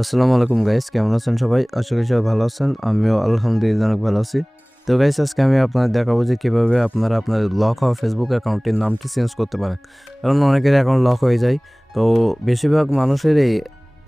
আসসালামু আলাইকুম গাইস কেমন আছেন সবাই? আশা করি সবাই ভালো আছেন, আমিও আলহামদুলিল্লাহ অনেক ভালো আছি। তো গাইস আজকে আমি আপনাদের দেখাবো যে কীভাবে আপনারা আপনার লক হওয়া ফেসবুক অ্যাকাউন্টের নামটি চেঞ্জ করতে পারেন। কারণ অনেকের অ্যাকাউন্ট লক হয়ে যায়, তো বেশিরভাগ মানুষেরই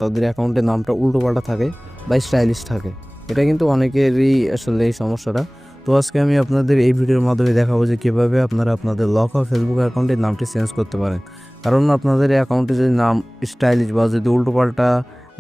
তাদের অ্যাকাউন্টের নামটা উল্টোপাল্টা থাকে বা স্টাইলিশ থাকে। এটা কিন্তু অনেকেরই আসলে এই সমস্যাটা। তো আজকে আমি আপনাদের এই ভিডিওর মাধ্যমে দেখাবো যে কীভাবে আপনারা আপনাদের লক হওয়া ফেসবুক অ্যাকাউন্টের নামটি চেঞ্জ করতে পারেন। কারণ আপনাদের অ্যাকাউন্টে যদি নাম স্টাইলিশ বা যদি উল্টোপাল্টা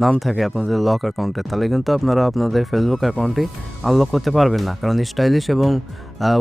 নাম থাকে আপনাদের লক অ্যাকাউন্টে তাহলে কিন্তু আপনারা আপনাদের ফেসবুক অ্যাকাউন্টটি আনলক করতে পারবেন না। কারণ স্টাইলিশ এবং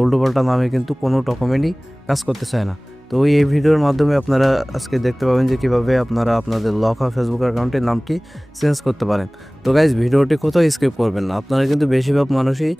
উল্টোপাল্টা নামে কিন্তু কোনো ডকুমেন্টই কাজ করতে চায় না। তো এই ভিডিওর মাধ্যমে আপনারা আজকে দেখতে পাবেন যে কীভাবে আপনারা আপনাদের লক আর ফেসবুক অ্যাকাউন্টের নামটি চেঞ্জ করতে পারেন। তো গাইজ ভিডিওটি কোথাও স্কিপ করবেন না। আপনারা কিন্তু বেশিরভাগ মানুষই,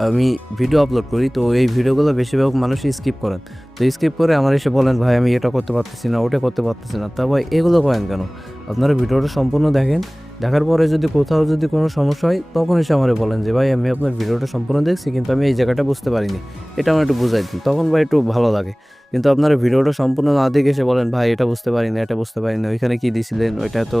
আমি ভিডিও আপলোড করি, তো এই ভিডিওগুলো বেশিরভাগ মানুষই স্কিপ করেন। তো স্কিপ করে আমার এসে বলেন, ভাই, আমি এটা করতে পারতেছি না, ওটা করতে পারতেছি না। তা ভাই, এগুলো করেন কেন? আপনারা ভিডিওটা সম্পূর্ণ দেখেন। দেখার পরে যদি কোথাও যদি কোনো সমস্যা হয়, তখন এসে আমারে বলেন যে, ভাই, আমি আপনার ভিডিওটা সম্পূর্ণ দেখছি, কিন্তু আমি এই জায়গাটা বুঝতে পারিনি। এটা আমার একটু বুঝাই দিন। তখন ভাই একটু ভালো লাগে। কিন্তু আপনারা ভিডিওটা সম্পূর্ণ না দেখে এসে বলেন, ভাই, এটা বুঝতে পারি না এটা বুঝতে পারি না ওইখানে কী দিয়েছিলেন ওইটা তো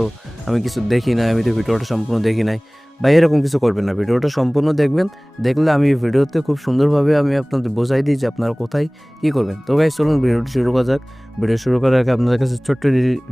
আমি কিছু দেখি না আমি তো ভিডিওটা সম্পূর্ণ দেখি নাই বা এরকম কিছু করবেন না। ভিডিওটা সম্পূর্ণ দেখবেন। দেখলে আমি ভিডিওতে খুব সুন্দরভাবে আমি আপনাদের বোঝাই দিই যে আপনারা কোথায় কী করবেন। তো গাইজ চলুন ভিডিওটি শুরু করা যাক। ভিডিও শুরু করার আগে আপনাদের কাছে ছোট্ট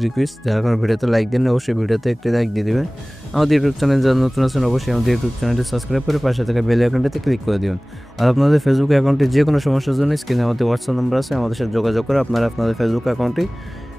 রিকোয়েস্ট যারা কোনো ভিডিওতে লাইক দেন অবশ্যই ভিডিওতে একটি লাইক দিয়ে দেবেন। আমাদের ইউটিউব চ্যানেল যারা নতুন আছেন, অবশ্যই আমাদের ইউটিউব চ্যানেলটি সাবস্ক্রাইব করে পাশে থাকা বেল অ্যাকাউন্টে ক্লিক করে দিবেন। আর আপনাদের ফেসবুক অ্যাকাউন্টে যে কোনো সমস্যার জন্য স্ক্রিনে আমাদের হোয়াটসঅ্যাপ নাম্বার আছে, আমাদের সাথে যোগাযোগ করে আপনারা আপনাদের ফেসবুক অ্যাকাউন্টটি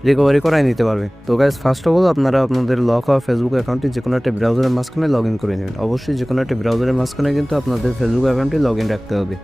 রিকভারি করাই নিতে পারবে। তো গাইজ ফার্স্ট অফ অল আপনারা আপনাদের লক হওয়া ফেসবুক অ্যাকাউন্টটি যে কোনো একটা ব্রাউজারের মাঝখানে লগ ইন করে নেবেন। অবশ্যই যে কোনো একটা ব্রাউজারের মাঝখানে কিন্তু আপনাদের ফেসবুক অ্যাকাউন্টটি লগ ইন রাখতে হবে।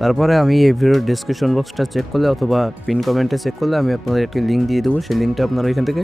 তারপরে আমি এই ভিডিওর ডিসক্রিপশন বক্সটা চেক করলে অথবা পিন কমেন্টে চেক করলে আমি আপনাদের একটি লিঙ্ক দিয়ে দেবো। সেই লিঙ্কটা আপনারা ওইখান থেকে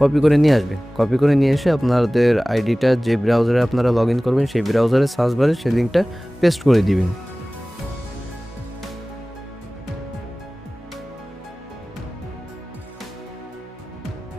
কপি করে নিয়ে আসবেন। কপি করে নিয়ে এসে আপনাদের আইডিটা যে ব্রাউজারে আপনারা লগ ইন করবেন, সেই ব্রাউজারে সার্চ বারে সেই লিঙ্কটা পেস্ট করে দিবেন।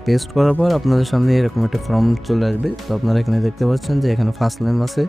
পেস্ট করার পর আপনাদের সামনে এরকম একটা ফর্ম চলে আসবে। তো আপনারা এখানে দেখতে পাচ্ছেন যে এখানে ফার্স্ট নেম আছে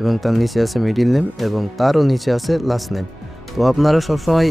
এবং তার নিচে আছে মিডিল নেম এবং তারও নিচে আছে লাস্ট নেম তো আপনারা সবসময়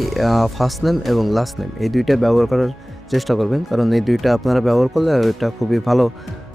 ফার্স্ট নেম এবং লাস্ট নেম এই দুইটা ব্যবহার করার চেষ্টা করবেন। কারণ এই দুইটা আপনারা ব্যবহার করলে এটা খুবই ভালো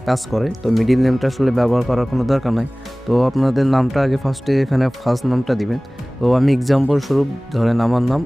কাজ করে। তো মিডিল নেমটা আসলে ব্যবহার করার কোনো দরকার নাই। তো আপনাদের নামটা আগে ফার্স্টে এখানে ফার্স্ট নামটা দিবেন। তো আমি এক্সাম্পল স্বরূপ ধরেন আমার নাম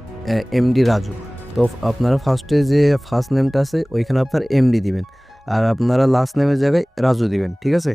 এমডি রাজু। তো আপনারা ফার্স্টে যে ফার্স্ট নেমটা আছে, ওইখানে আপনার এমডি দিবেন। আর আপনারা লাস্ট নেমের জায়গায় রাজু দিবেন, ঠিক আছে?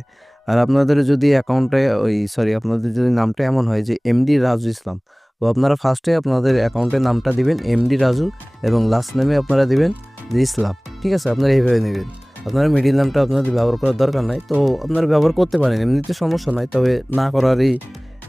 আর আপনাদের যদি অ্যাকাউন্টে ওই সরি আপনাদের যদি নামটা এমন হয় যে এমডি রাজু ইসলাম, তো আপনারা ফার্স্টে আপনাদের অ্যাকাউন্টের নামটা দিবেন এমডি রাজু এবং লাস্ট নেমে আপনারা দিবেন যে ইসলাম, ঠিক আছে? আপনারা এইভাবে নেবেন। আপনারা মিডিল নামটা আপনাদের ব্যবহার করার দরকার নাই, তো আপনারা ব্যবহার করতে পারেন, এমনিতে সমস্যা নাই, তবে না করারই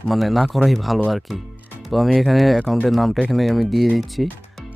মানে না করাই ভালো আর কি। তো আমি এখানে অ্যাকাউন্টের নামটা এখানে আমি দিয়ে দিচ্ছি।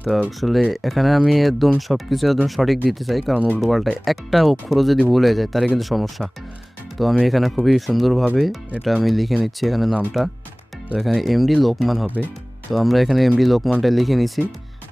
তো আসলে এখানে আমি একদম সব কিছু একদম সঠিক দিতে চাই, কারণ উল্টোপাল্টা একটা অক্ষরও যদি ভুল যায় তাহলে কিন্তু সমস্যা। তো আমি এখানে খুবই সুন্দরভাবে এটা আমি লিখে নিচ্ছি এখানে নামটা। তো এখানে এমডি লোকমান হবে। তো আমরা এখানে এমডি লোকমানটা লিখে নিছি।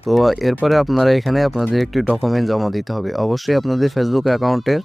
তো এরপরে আপনারা এখানে আপনাদের একটি ডকুমেন্ট জমা দিতে হবে। অবশ্যই আপনাদের ফেসবুক অ্যাকাউন্টের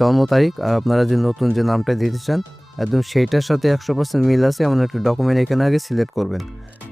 জন্ম তারিখ আর আপনারা যে নতুন যে নামটা দিতে চান, একদম সেইটার সাথে একশো পার্সেন্ট মিল আছে। এমন একটি ডকুমেন্ট এখানে আগে সিলেক্ট করবেন।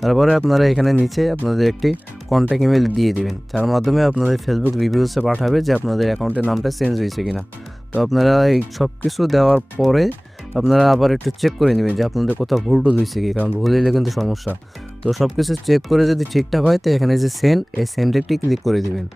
তারপরে আপনারা এখানে নিচে আপনাদের একটি কন্ট্যাক্ট ইমেল দিয়ে দিবেন। যার মাধ্যমে আপনাদের ফেসবুক রিভিউসে পাঠাবে যে আপনাদের অ্যাকাউন্টের নামটা চেঞ্জ হয়েছে কিনা। তো আপনারা এই সব কিছু দেওয়ার পরে আপনারা আবার একটু চেক করে নেবেন যে আপনাদের কোথাও ভুল টুল হয়েছে কি, কারণ ভুল হলে কিন্তু সমস্যা। তো সব কিছু চেক করে যদি ঠিকঠাক হয়, তো এখানে যে সেন্ড এই সেন্ড একটি ক্লিক করে দিবেন।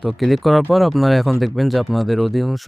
তো ক্লিক করার পর আপনারা এখন দেখবেন যে আপনাদের অধিকাংশ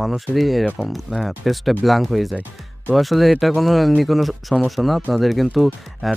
মানুষেরই এরকম পেজটা ব্ল্যাঙ্ক হয়ে যায়। তো আসলে এটা কোনো এমনি কোনো সমস্যা না। আপনাদের কিন্তু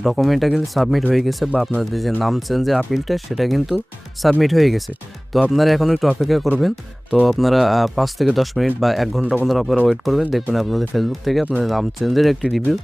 ডকুমেন্টটা কিন্তু সাবমিট হয়ে গেছে বা আপনাদের যে নাম চেঞ্জের আপিলটা সেটা কিন্তু সাবমিট হয়ে গেছে। তো আপনারা এখন একটু অপেক্ষা করবেন। তো আপনারা পাঁচ থেকে দশ মিনিট বা এক ঘণ্টা পর্যন্ত আপনারা ওয়েট করবেন। দেখবেন আপনাদের ফেসবুক থেকে আপনাদের নাম চেঞ্জের একটি রিভিউ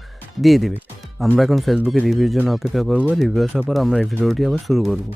দিয়ে দেবে। আমরা এখন ফেসবুকে রিভিউর জন্য অপেক্ষা করব। রিভিউ আসার পর আমরা এই ভিডিওটি আবার শুরু করব।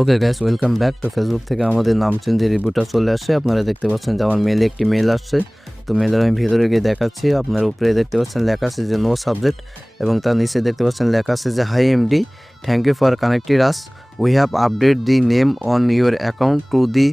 ওকে গ্যাস ওয়েলকাম ব্যাক তো ফেসবুক থেকে আমাদের নাম চেঞ্জের রিভিউটা চলে আসছে আপনারা দেখতে পাচ্ছেন যে আমার মেলে একটি মেল আসছে। তো মেলের আমি ভিতরে গিয়ে দেখাচ্ছি। আপনার উপরে দেখতে পাচ্ছেন লেখা আছে যে নো সাবজেক্ট এবং তার নিচে দেখতে পাচ্ছেন লেখা আছে যে hi MD thank you for connected as we have update the name on your account to the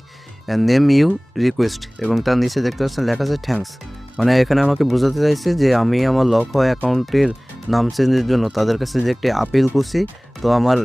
name you request এবং তার নিচে দেখতে পাচ্ছেন লেখা আছে থ্যাঙ্কস মানে এখানে আমাকে বোঝাতে চাইছে যে, আমি আমার লক হওয়া অ্যাকাউন্টের নাম চেঞ্জের জন্য তাদের কাছে যে একটি আপিল করছি তো আমার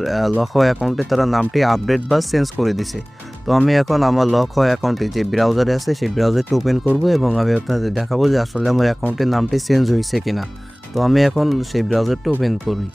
হওয়া অ্যাকাউন্টে তারা নামটি আপডেট বা চেঞ্জ করে দিছে। তো আমি এখন আমার লক হওয়া অ্যাকাউন্টে যে ব্রাউজারে আছে, সেই ব্রাউজারটি ওপেন করব এবং আমি আপনাদের দেখাবো যে আসলে আমার অ্যাকাউন্টের নামটি চেঞ্জ হয়েছে কিনা। তো আমি এখন সেই ব্রাউজারটি ওপেন করি।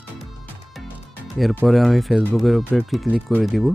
এরপরে আমি ফেসবুকের উপরে একটি ক্লিক করে দিব।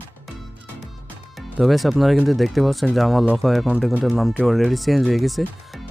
তো বেশ, আপনারা কিন্তু দেখতে পাচ্ছেন যে আমার লক অ্যাকাউন্টে কিন্তু নামটি অলরেডি চেঞ্জ হয়ে গেছে।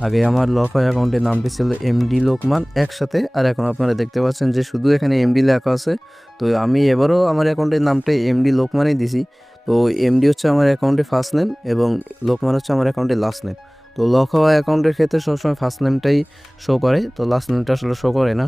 আগে আমার লক অ্যাকাউন্টের নামটি ছিল এমডি লোকমান একসাথে, আর এখন আপনারা দেখতে পাচ্ছেন যে শুধু এখানে এমডি লেখা আছে। তো আমি এবারও আমার অ্যাকাউন্টের নামটা এমডি লোকমানই দিছি। তো এমডি হচ্ছে আমার অ্যাকাউন্টে ফার্স্ট নেম এবং লোকমান হচ্ছে আমার অ্যাকাউন্টে লাস্ট নেম তো লক হওয়া অ্যাকাউন্টের ক্ষেত্রে সবসময় ফার্স্ট নেমটাই শো করে, তো লাস্ট নেমটা আসলে শো করে না।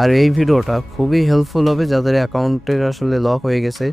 আর এই ভিডিওটা খুবই হেল্পফুল হবে যাদের অ্যাকাউন্টের আসলে লক হয়ে গেছে।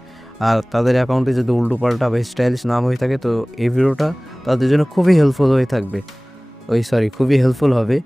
আর তাদের অ্যাকাউন্টে যদি উল্টো পাল্টা বা স্টাইলিশ নাম হয়ে থাকে, তো এই ভিডিওটা তাদের জন্য খুবই হেল্পফুল হয়ে থাকবে। ওই সরি খুবই হেল্পফুল হবে।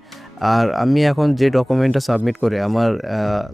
আর আমি এখন যে ডকুমেন্টটা সাবমিট করে, আমার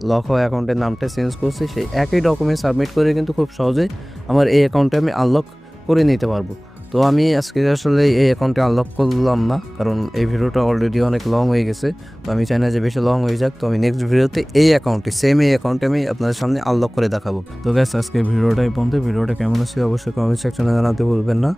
লক হওয়া অ্যাকাউন্টের নামটা চেঞ্জ করছি, সেই একই ডকুমেন্ট সাবমিট করে কিন্তু খুব সহজেই আমার এই অ্যাকাউন্টে আমি আনলক করে নিতে পারব। তো আমি আজকে আসলে এই অ্যাকাউন্টে আনলক করলাম না, কারণ এই ভিডিওটা অলরেডি অনেক লং হয়ে গেছে। তো আমি চাই না যে বেশি লং হয়ে যাক, তো আমি নেক্সট ভিডিওতে এই অ্যাকাউন্টে সেম এই অ্যাকাউন্টে আমি আপনাদের সামনে আনলক করে দেখাবো। তো গ্যাস আজকে ভিডিওটাই পর্যন্ত। ভিডিওটা কেমন আছে অবশ্যই কমেন্ট সেকশনে জানাতে ভুলবেন না।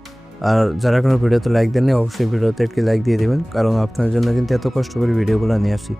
আর যারা কোনো ভিডিওতে লাইক দেননি অবশ্যই ভিডিওতে একটি লাইক দিয়ে দেবেন, কারণ আপনার জন্য কিন্তু এত কষ্ট করে ভিডিওগুলো নিয়ে আসি।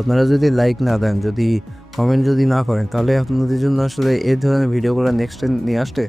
আপনারা যদি লাইক না দেন, যদি কমেন্ট যদি না করেন, তাহলে আপনাদের জন্য আসলে এই ধরনের ভিডিওগুলো নেক্সট টাইম নিয়ে আসতে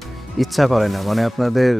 ইচ্ছা করে না। মানে আপনাদের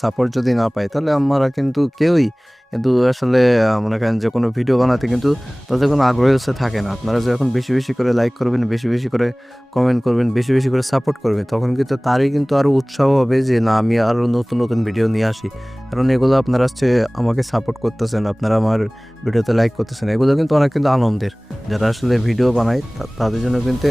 সাপোর্ট যদি না পাই তাহলে আমরা কিন্তু কেউই কিন্তু আসলে মনে করেন যে কোনো ভিডিও বানাতে কিন্তু তাদের কোনো আগ্রহ হচ্ছে থাকে না। আপনারা যখন বেশি বেশি করে লাইক করবেন, বেশি বেশি করে কমেন্ট করবেন, বেশি বেশি করে সাপোর্ট করবেন, তখন কিন্তু তারই কিন্তু আরও উৎসাহ হবে যে না, আমি আরও নতুন নতুন ভিডিও নিয়ে আসি। কারণ এগুলো আপনারা হচ্ছে আমাকে সাপোর্ট করতেছেন, আপনারা আমার ভিডিওতে লাইক করতেছেন, এগুলো কিন্তু অনেক কিন্তু আনন্দের। যারা আসলে ভিডিও বানায় তাদের জন্য কিন্তু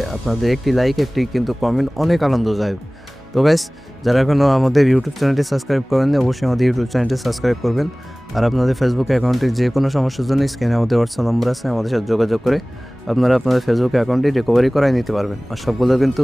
আপনাদের একটি লাইক একটি কিন্তু কমেন্ট অনেক আনন্দ যায়। তো গাইস যারা এখনও আমাদের ইউটিউব চ্যানেলটি সাবস্ক্রাইব করেননি, অবশ্যই আমাদের ইউটিউব চ্যানেলটি সাবস্ক্রাইব করবেন। আর আপনাদের ফেসবুক অ্যাকাউন্টে যে কোনো সমস্যার জন্য স্ক্রিনে আমাদের হোয়াটসঅ্যাপ নম্বর আছে, আমাদের সাথে যোগাযোগ করে আপনারা আপনাদের ফেসবুক অ্যাকাউন্টটি রিকভারি করাই নিতে পারবেন। আর সবগুলো কিন্তু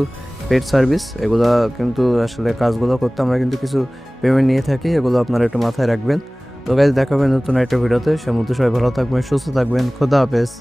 পেড সার্ভিস এগুলো কিন্তু আসলে কাজগুলো করতে আমরা কিন্তু কিছু পেমেন্ট নিয়ে থাকি, এগুলো আপনারা একটু মাথায় রাখবেন। তো গাইজ দেখাবেন নতুন একটা ভিডিওতে সে মধ্যে সবাই ভালো থাকবেন, সুস্থ থাকবেন, খোদা হাফেজ।